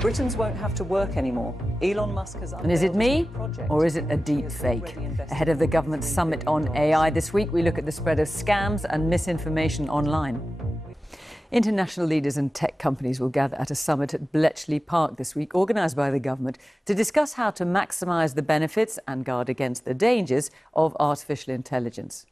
Britons won't have to work anymore. Elon Musk has And is it me or is it a deep fake? Ahead of the government summit on AI this week, we look at the spread of scams and misinformation online. International leaders and tech companies will gather at a summit at Bletchley Park this week, organised by the government, to discuss how to maximise the benefits and guard against the dangers of artificial intelligence.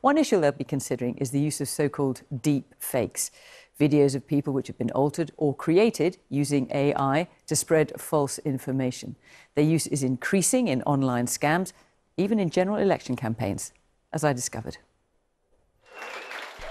One issue they'll be considering is the use of so called deep fakes videos of people which have been altered or created using AI to spread false information. Their use is increasing in online scams, even in general election campaigns, as I discovered.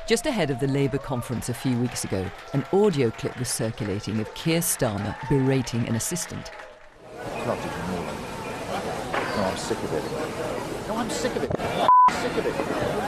Just ahead of the Labour conference a few weeks ago, an audio clip was circulating of Keir Starmer berating an assistant. No, I'm sick of it. No, I'm sick of it. I'm sick of it.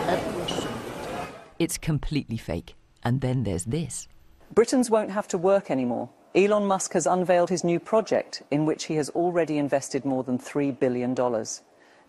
Every single time. It's completely fake. And then there's this. Britons won't have to work anymore. Elon Musk has unveiled his new project, in which he has already invested more than $3 billion.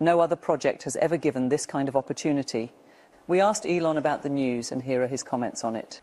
No other project has ever given this kind of opportunity. We asked Elon about the news, and here are his comments on it.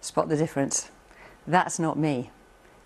Spot the difference. That's not me.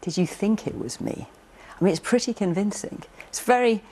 Did you think it was me? I mean, it's pretty convincing. It's very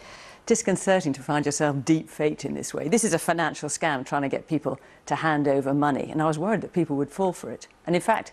disconcerting to find yourself deep faked in this way. This is a financial scam trying to get people to hand over money, and I was worried that people would fall for it. And in fact,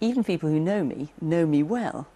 even people who know me, know me well,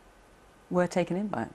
were taken in by it.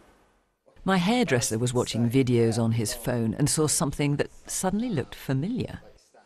My hairdresser was watching videos on his phone and saw something that suddenly looked familiar.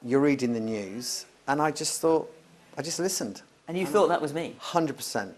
You're reading the news, and I just thought, I just listened. And you thought that was me? 100%.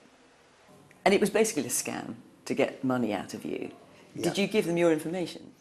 And it was basically a scam to get money out of you. Did you give them your information?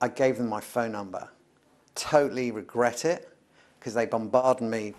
I gave them my phone number. Totally regret it because they bombarded me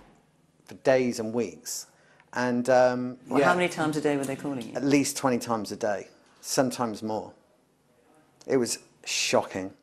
for days and weeks. And um, Well, yeah, How many times a day were they calling you? at least 20 times a day, sometimes more. It was shocking.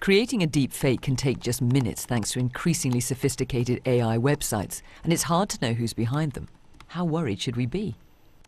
Creating a deep fake can take just minutes thanks to increasingly sophisticated AI websites, and it's hard to know who's behind them. How worried should we be?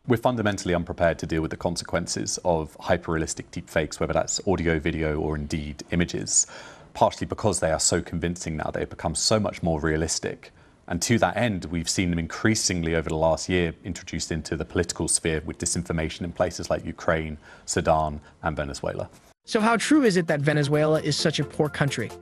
We're fundamentally unprepared to deal with the consequences of hyper-realistic deepfakes, whether that's audio, video, or indeed images, partially because they are so convincing now. They've become so much more realistic. And to that end, we've seen them increasingly over the last year introduced into the political sphere with disinformation in places like Ukraine, Sudan, and Venezuela. So, how true is it that Venezuela is such a poor country?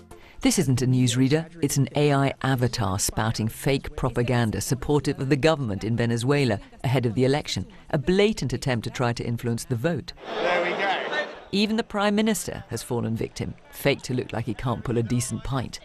This isn't a newsreader, it's an AI avatar spouting fake propaganda supportive of the government in Venezuela ahead of the election, a blatant attempt to try to influence the vote. There we go. Even the Prime Minister has fallen victim, faked to look like he can't pull a decent pint.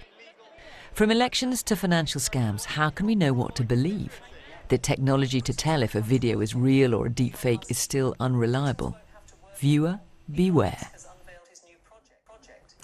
From elections to financial scams, how can we know what to believe? The technology to tell if a video is real or a deep fake is still unreliable. Viewer, beware.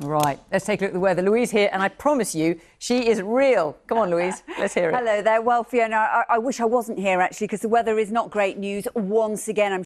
Right, let's take a look at the weather. Louise here, and I promise you, she is real. Come on, Louise, let's hear it. Hello there. Well, Fiona, I, I wish I wasn't here actually because the weather is not great news once again. I'm